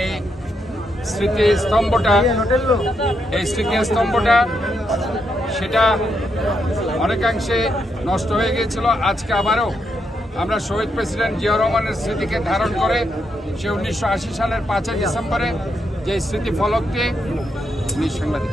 এই স্মৃতি স্তম্ভটা, এই স্মৃতি স্তম্ভটা, সেটা অনেকাংশে নষ্ট হয়ে গিয়েছিল, আজকে আবারও আমরা শহীদ প্রেসিডেন্ট জিয়া রহমানের স্মৃতিকে ধারণ করে সে উনিশশো আশি সালের পাঁচই ডিসেম্বরে যে স্মৃতি ফলকটি সাংবাদিক।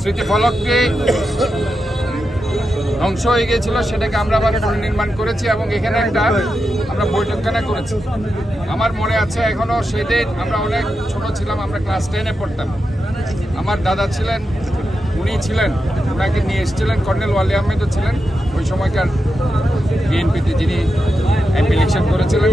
স্মৃতি ফলকটি ধ্বংস হয়ে গিয়েছিল, সেটাকে আমরা আবার পুনর্নির্মাণ করেছি এবং এখানে একটা আমরা বৈঠকখানা করেছি। আমার মনে আছে এখনও সেদিন আমরা অনেক ছোট ছিলাম, আমরা ক্লাস টেনে পড়তাম। আমার দাদা ছিলেন, উনি ছিলেন ওনাকে নিয়ে এসেছিলেন, কর্নেল ওয়ালি আহমেদও ছিলেন। ওই সময়কার বিএনপিতে যিনি এমপি ইলেকশন করেছিলেন।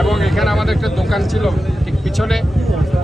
এবং এখানে আমাদের একটা দোকান ছিল, ঠিক পিছনে।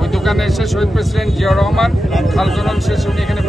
ওই দোকানে এসে শহীদ প্রেসিডেন্ট জিয়া রহমান, খালজনন শেষে, উনি এখানে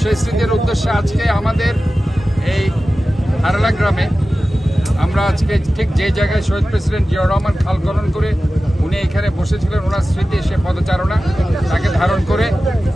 সেই স্মৃতির উদ্দেশ্যে আজকে আমাদের এই হারলা গ্রামে আমরা আজকে ঠিক যে জায়গায় শহীদ প্রেসিডেন্ট জিয়া রহমান খাল করে উনি এখানে বসেছিলেন, ওনার স্মৃতি সে পদচারণা তাকে ধারণ করে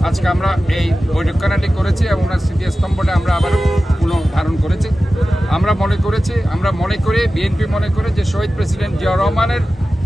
আজকে আমরা এই বৈঠকখানাটি করেছি এবং ওনার স্মৃতি স্তম্ভটা আমরা আবারও পুনঃ ধারণ করেছি। আমরা মনে করেছি, আমরা মনে করি, বিএনপি মনে করে যে শহীদ প্রেসিডেন্ট জিয়া রহমানের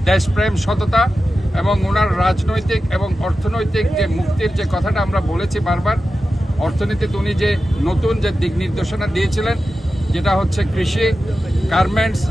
দেশপ্রেম সততা এবং ওনার রাজনৈতিক এবং অর্থনৈতিক যে মুক্তির যে কথাটা আমরা বলেছি বারবার অর্থনীতিতে উনি যে নতুন যে দিক নির্দেশনা দিয়েছিলেন, যেটা হচ্ছে কৃষি, গার্মেন্টস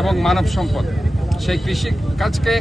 এবং মানব সম্পদ। সেই কৃষি কাজকে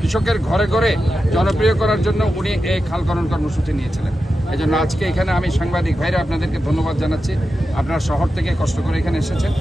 কৃষকের ঘরে ঘরে জনপ্রিয় করার জন্য উনি এই খাল খনন কর্মসূচি নিয়েছিলেন। এই জন্য আজকে এখানে আমি সাংবাদিক ভাইরা আপনাদেরকে ধন্যবাদ জানাচ্ছি। আপনারা শহর থেকে কষ্ট করে এখানে এসেছেন।